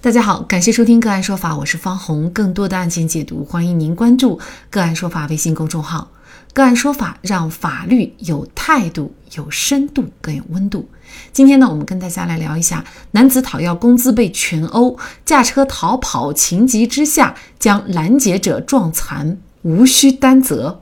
大家好，感谢收听个案说法，我是方红。更多的案件解读，欢迎您关注个案说法微信公众号。个案说法让法律有态度、有深度、更有温度。今天呢，我们跟大家来聊一下：男子讨要工资被群殴，驾车逃跑，情急之下将拦截者撞残，无需担责。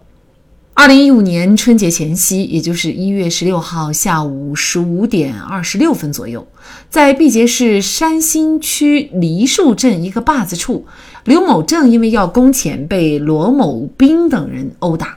二零一五年春节前夕，也就是一月十六号下午十五点二十六分左右，在毕节市山新区梨树镇一个坝子处，刘某正因为要工钱，被罗某兵等人殴打。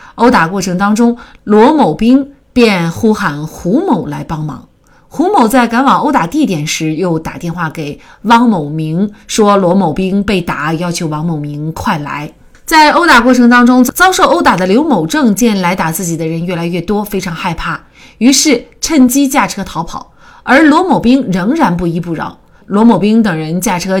殴打过程当中，罗某兵便呼喊胡某来帮忙。胡某在赶往殴打地点时，又打电话给汪某明，说罗某兵被打，要求王某明快来。在殴打过程当中，遭受殴打的刘某正见来打自己的人越来越多，非常害怕，于是趁机驾车逃跑。而罗某兵仍然不依不饶，罗某兵等人驾车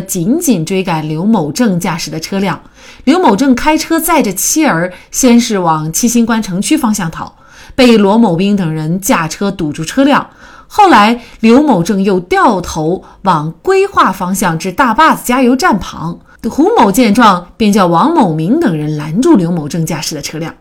紧紧追赶刘某正驾驶的车辆。刘某正开车载着妻儿，先是往七星关城区方向逃，被罗某兵等人驾车堵住车辆。后来，刘某正又掉头往规划方向至大坝子加油站旁。胡某见状，便叫王某明等人拦住刘某正驾驶的车辆。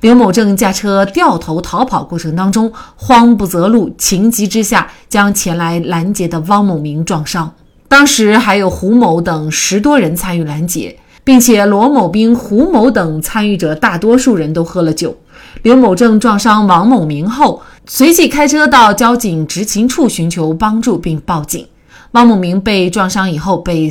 刘某正驾车掉头逃跑过程当中，慌不择路，情急之下将前来拦截的汪某明撞伤。当时还有胡某等十多人参与拦截，并且罗某兵、胡某等参与者大多数人都喝了酒。刘某正撞伤王某明后，随即开车到交警执勤处寻求帮助并报警。汪某明被撞伤以后被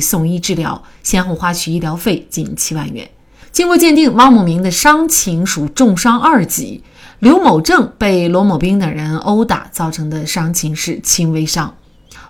送医治疗，先后花去医疗费近七万元。经过鉴定，汪某明的伤情属重伤二级，刘某正被罗某兵等人殴打造成的伤情是轻微伤。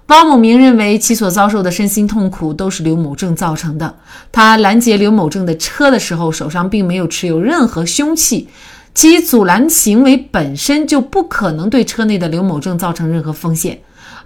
汪某明认为其所遭受的身心痛苦都是刘某正造成的。他拦截刘某正的车的时候，手上并没有持有任何凶器，其阻拦行为本身就不可能对车内的刘某正造成任何风险。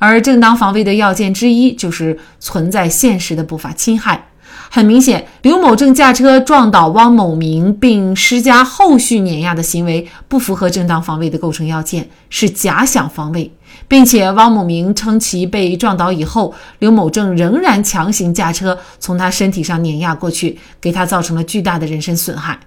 而正当防卫的要件之一就是存在现实的不法侵害。很明显，刘某正驾车撞倒汪某明并施加后续碾压的行为不符合正当防卫的构成要件，是假想防卫，并且汪某明称其被撞倒以后，刘某正仍然强行驾车从他身体上碾压过去，给他造成了巨大的人身损害。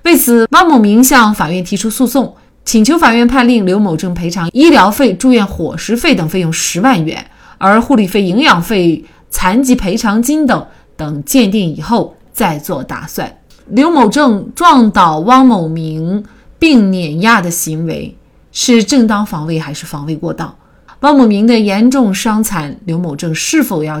为此，汪某明向法院提出诉讼。请求法院判令刘某正赔偿医疗费、住院伙食费等费用十万元，而护理费、营养费、残疾赔偿金等等鉴定以后再做打算。刘某正撞倒汪某明并碾压的行为是正当防卫还是防卫过当？汪某明的严重伤残，刘某正是否要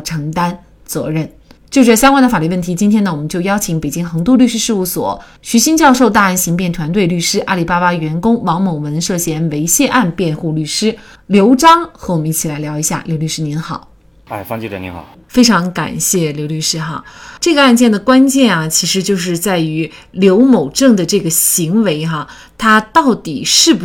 承担责任？就这相关的法律问题，今天呢，我们就邀请北京恒都律师事务所徐新教授大案刑辩团队律师、阿里巴巴员工王某文涉嫌猥亵案辩护律师刘章和我们一起来聊一下。刘律师您好，哎，方记者您好。非常感谢刘律师哈，这个案件的关键啊，其实就是在于刘某正的这个行为哈，他到底是不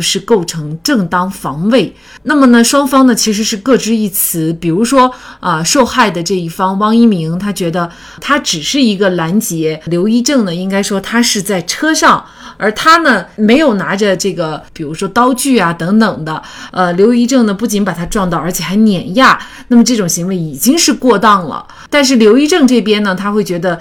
是构成正当防卫？那么呢，双方呢其实是各执一词。比如说啊，受害的这一方汪一鸣，他觉得他只是一个拦截，刘一正呢，应该说他是在车上，而他呢没有拿着这个，比如说刀具啊等等的。呃，刘一正呢不仅把他撞倒，而且还碾压，那么这种行为已经是过当。了，但是刘一正这边呢，他会觉得，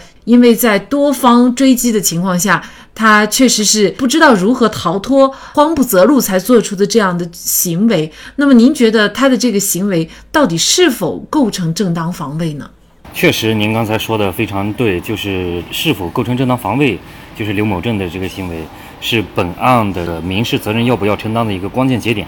因为在多方追击的情况下，他确实是不知道如何逃脱，慌不择路才做出的这样的行为。那么，您觉得他的这个行为到底是否构成正当防卫呢？确实，您刚才说的非常对，就是是否构成正当防卫，就是刘某正的这个行为是本案的民事责任要不要承担的一个关键节点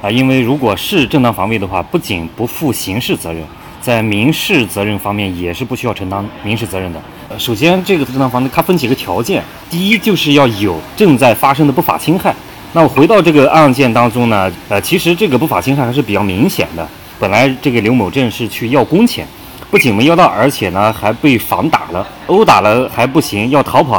啊。因为如果是正当防卫的话，不仅不负刑事责任。在民事责任方面也是不需要承担民事责任的。呃，首先这个正当防卫它分几个条件，第一就是要有正在发生的不法侵害。那我回到这个案件当中呢，呃，其实这个不法侵害还是比较明显的。本来这个刘某正是去要工钱。不仅没要到，而且呢还被反打了，殴打了还不行，要逃跑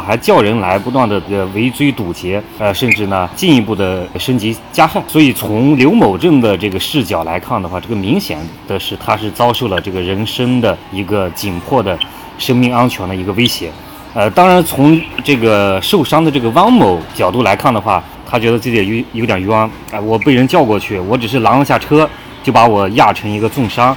还叫人来，不断的围追堵截，呃甚至呢进一步的升级加害。所以从刘某正的这个视角来看的话，这个明显的是他是遭受了这个人身的一个紧迫的生命安全的一个威胁。呃，当然从这个受伤的这个汪某角度来看的话，他觉得自己有有点冤啊，我被人叫过去，我只是拦了下车。就把我压成一个重伤，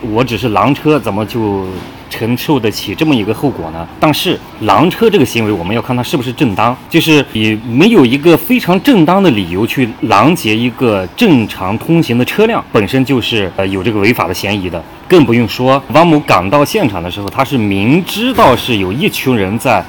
我只是狼车，怎么就？承受得起这么一个后果呢？但是狼车这个行为，我们要看它是不是正当，就是你没有一个非常正当的理由去拦截一个正常通行的车辆，本身就是呃有这个违法的嫌疑的。更不用说汪某赶到现场的时候，他是明知道是有一群人在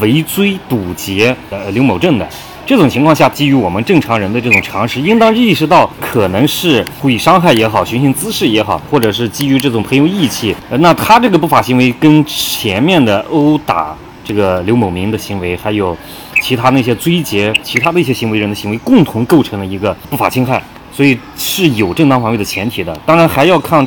围追堵截呃刘某正的。这种情况下，基于我们正常人的这种常识，应当意识到可能是故意伤害也好，寻衅滋事也好，或者是基于这种朋友义气，那他这个不法行为跟前面的殴打这个刘某明的行为，还有其他那些追截其他的一些行为人的行为，共同构成了一个不法侵害。所以是有正当防卫的前提的，当然还要看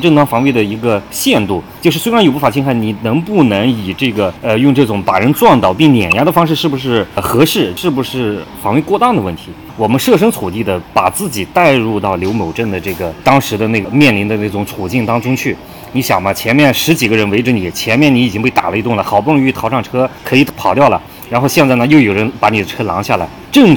正当防卫的一个限度，就是虽然有不法侵害，你能不能以这个呃用这种把人撞倒并碾压的方式，是不是合适，是不是防卫过当的问题？我们设身处地的把自己带入到刘某正的这个当时的那个面临的那种处境当中去，你想嘛，前面十几个人围着你，前面你已经被打了一顿了，好不容易逃上车可以跑掉了。然后现在呢，又有人把你的车拦下来。正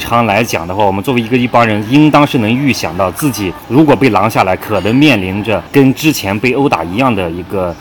常来讲的话，我们作为一个一般人，应当是能预想到自己如果被拦下来，可能面临着跟之前被殴打一样的一个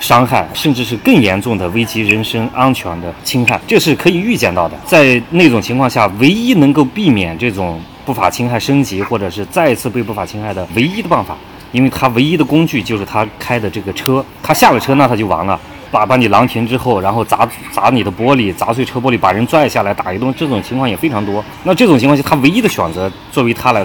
伤害，甚至是更严重的危及人身安全的侵害，这是可以预见到的。在那种情况下，唯一能够避免这种不法侵害升级，或者是再次被不法侵害的唯一的办法，因为他唯一的工具就是他开的这个车，他下了车，那他就完了。把把你拦停之后，然后砸砸你的玻璃，砸碎车玻璃，把人拽下来打一顿，这种情况也非常多。那这种情况下，他唯一的选择，作为他来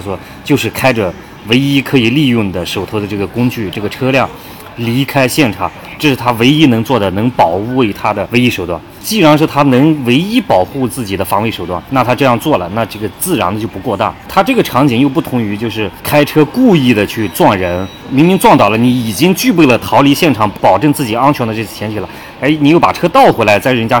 说，就是开着唯一可以利用的手头的这个工具，这个车辆离开现场。这是他唯一能做的，能保卫他的唯一手段。既然是他能唯一保护自己的防卫手段，那他这样做了，那这个自然的就不过当。他这个场景又不同于就是开车故意的去撞人，明明撞倒了，你已经具备了逃离现场、保证自己安全的这些前提了。哎，你又把车倒回来，在人家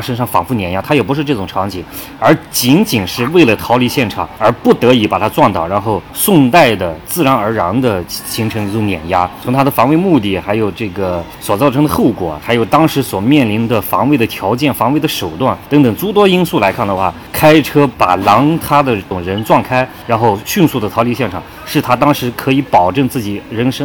身上反复碾压，他也不是这种场景，而仅仅是为了逃离现场而不得已把他撞倒，然后顺带的自然而然的形成一种碾压。从他的防卫目的，还有有这个所造成的后果，还有当时所面临的防卫的条件、防卫的手段等等诸多因素来看的话，开车把拦他的这种人撞开，然后迅速的逃离现场，是他当时可以保证自己人身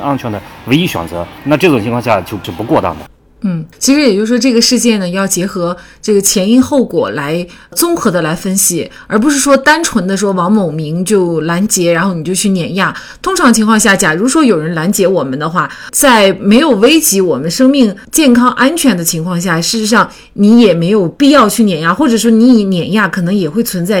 安全的唯一选择。那这种情况下就是不过当的。嗯，其实也就是说，这个事件呢，要结合这个前因后果来综合的来分析，而不是说单纯的说王某明就拦截，然后你就去碾压。通常情况下，假如说有人拦截我们的话，在没有危及我们生命健康安全的情况下，事实上你也没有必要去碾压，或者说你以碾压可能也会存在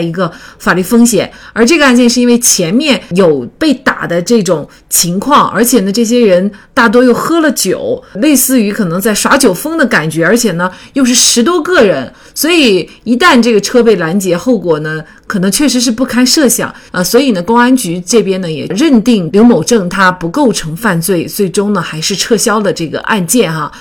一个法律风险。而这个案件是因为前面有被打的这种情况，而且呢，这些人大多又喝了酒，类似于可能在耍。酒疯的感觉，而且呢，又是十多个人，所以一旦这个车被拦截，后果呢？可能确实是不堪设想啊，所以呢，公安局这边呢也认定刘某正他不构成犯罪，最终呢还是撤销了这个案件哈。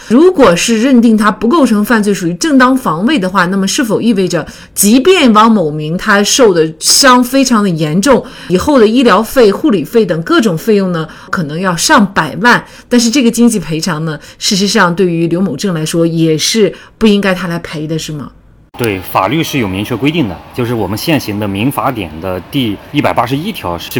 如果是认定他不构成犯罪，属于正当防卫的话，那么是否意味着，即便汪某明他受的伤非常的严重，以后的医疗费、护理费等各种费用呢，可能要上百万，但是这个经济赔偿呢，事实上对于刘某正来说也是不应该他来赔的，是吗？对，法律是有明确规定的，就是我们现行的民法典的第一百八十一条是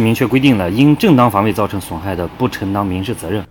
明确规定的，因正当防卫造成损害的，不承担民事责任。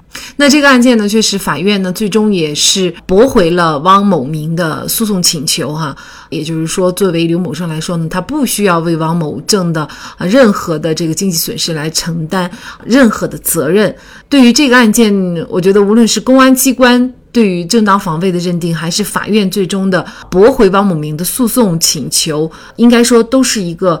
那这个案件呢，确实法院呢最终也是驳回了汪某明的诉讼请求哈，也就是说，作为刘某生来说呢，他不需要为汪某正的任何的这个经济损失来承担任何的责任。对于这个案件，我觉得无论是公安机关。对于正当防卫的认定，还是法院最终的驳回汪某明的诉讼请求，应该说都是一个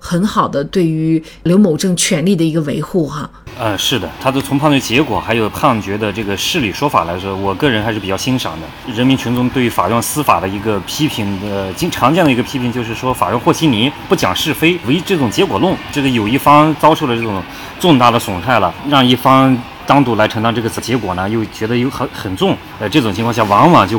很好的对于刘某正权利的一个维护哈。呃，是的，他的从判决结果还有判决的这个事理说法来说，我个人还是比较欣赏的。人民群众对于法院司法的一个批评的经常见的一个批评就是说，法院和稀泥，不讲是非，唯这种结果论。这个有一方遭受了这种重大的损害了，让一方。单独来承担这个结果呢，又觉得有很很重，呃，这种情况下往往就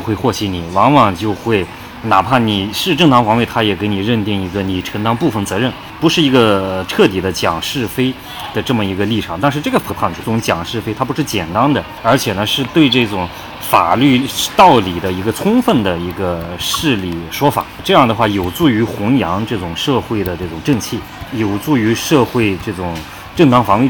会和稀泥，往往就会，哪怕你是正当防卫，他也给你认定一个你承担部分责任，不是一个彻底的讲是非的这么一个立场。但是这个判决这种讲是非，它不是简单的，而且呢是对这种法律道理的一个充分的一个事理说法。这样的话，有助于弘扬这种社会的这种正气，有助于社会这种。正当防卫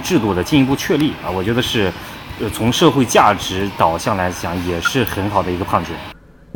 制度的进一步确立啊，我觉得是呃，从社会价值导向来讲，也是很好的一个判决。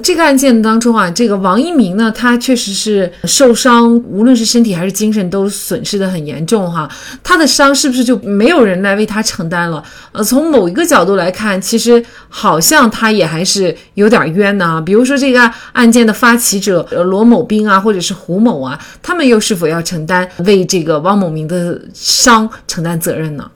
这个案件当中啊，这个王一鸣呢，他确实是受伤，无论是身体还是精神都损失的很严重哈。他的伤是不是就没有人来为他承担了？呃，从某一个角度来看，其实好像他也还是有点冤呢。比如说这个案件的发起者罗某兵啊，或者是胡某啊，他们又是否要承担为这个汪某明的伤承担责任呢？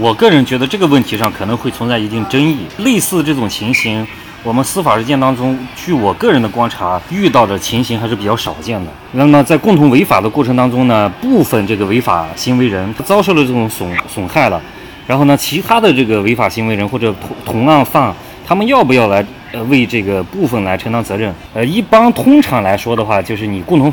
我个人觉得这个问题上可能会存在一定争议。类似这种情形。我们司法实践当中，据我个人的观察，遇到的情形还是比较少见的。那么在共同违法的过程当中呢，部分这个违法行为人他遭受了这种损损害了，然后呢，其他的这个违法行为人或者同同案犯，他们要不要来呃为这个部分来承担责任？呃，一般通常来说的话，就是你共同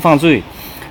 犯罪，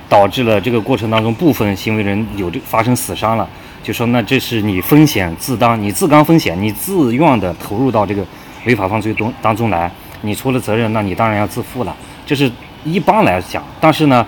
导致了这个过程当中部分行为人有这发生死伤了，就说那这是你风险自当，你自担风险，你自愿的投入到这个。违法犯罪中当中来，你出了责任，那你当然要自负了。这是一般来讲，但是呢，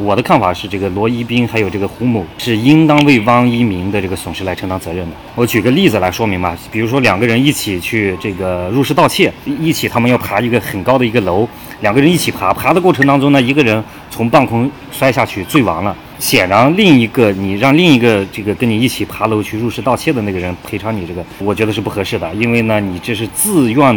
我的看法是，这个罗一兵还有这个胡某是应当为汪一鸣的这个损失来承担责任的。我举个例子来说明吧，比如说两个人一起去这个入室盗窃，一起他们要爬一个很高的一个楼，两个人一起爬，爬的过程当中呢，一个人从半空摔下去坠亡了。显然，另一个你让另一个这个跟你一起爬楼去入室盗窃的那个人赔偿你这个，我觉得是不合适的，因为呢，你这是自愿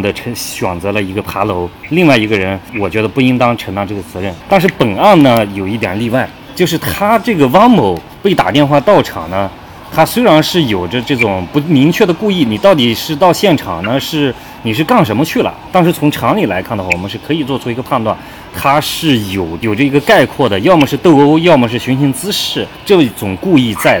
的承选择了一个爬楼，另外一个人我觉得不应当承担这个责任。但是本案呢有一点例外，就是他这个汪某被打电话到场呢，他虽然是有着这种不明确的故意，你到底是到现场呢是？你是干什么去了？但是从常理来看的话，我们是可以做出一个判断，他是有有着一个概括的，要么是斗殴，要么是寻衅滋事这种故意在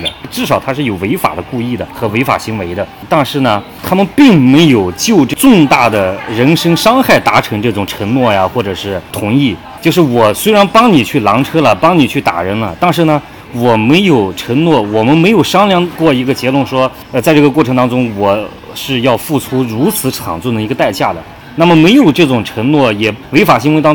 的，至少他是有违法的故意的和违法行为的。但是呢，他们并没有就这重大的人身伤害达成这种承诺呀，或者是同意。就是我虽然帮你去拦车了，帮你去打人了，但是呢，我没有承诺，我们没有商量过一个结论，说呃，在这个过程当中我。是要付出如此惨重的一个代价的。那么没有这种承诺，也违法行为当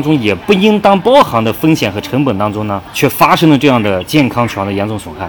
中也不应当包含的风险和成本当中呢，却发生了这样的健康权的严重损害。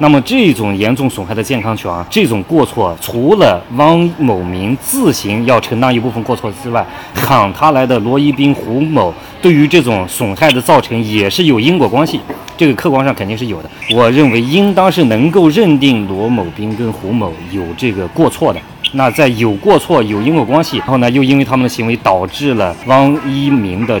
那么这种严重损害的健康权，这种过错，除了汪某明自行要承担一部分过错之外，喊他来的罗一兵、胡某对于这种损害的造成也是有因果关系，这个客观上肯定是有的。我认为应当是能够认定罗某兵跟胡某有这个过错的。那在有过错、有因果关系，然后呢，又因为他们的行为导致了汪一鸣的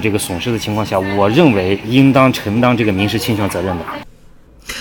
这个损失的情况下，我认为应当承担这个民事侵权责任的。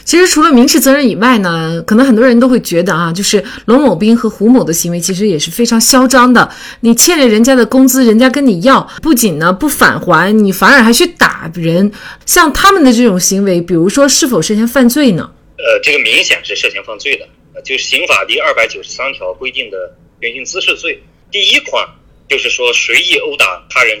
其实除了民事责任以外呢，可能很多人都会觉得啊，就是龙某兵和胡某的行为其实也是非常嚣张的。你欠了人家的工资，人家跟你要，不仅呢不返还，你反而还去打人。像他们的这种行为，比如说是否涉嫌犯罪呢？呃，这个明显是涉嫌犯罪的。就是刑法第二百九十三条规定的寻衅滋事罪，第一款就是说随意殴打他人，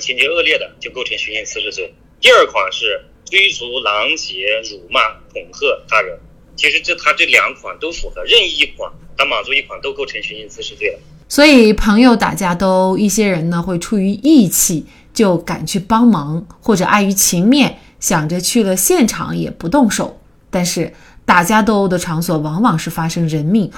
情节恶劣的就构成寻衅滋事罪。第二款是追逐、拦截、辱骂、恐吓他人。其实这他这两款都符合，任意一款，他满足一款都构成寻衅滋事罪了。所以朋友打架都一些人呢会出于义气就敢去帮忙，或者碍于情面想着去了现场也不动手，但是。打架斗殴的场所往往是发生人命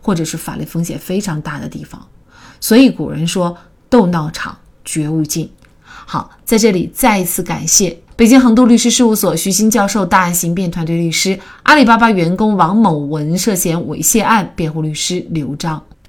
或者是法律风险非常大的地方，所以古人说“斗闹场绝无尽”。好，在这里再一次感谢北京恒都律师事务所徐新教授大案刑辩团队律师、阿里巴巴员工王某文涉嫌猥亵案辩护律师刘章。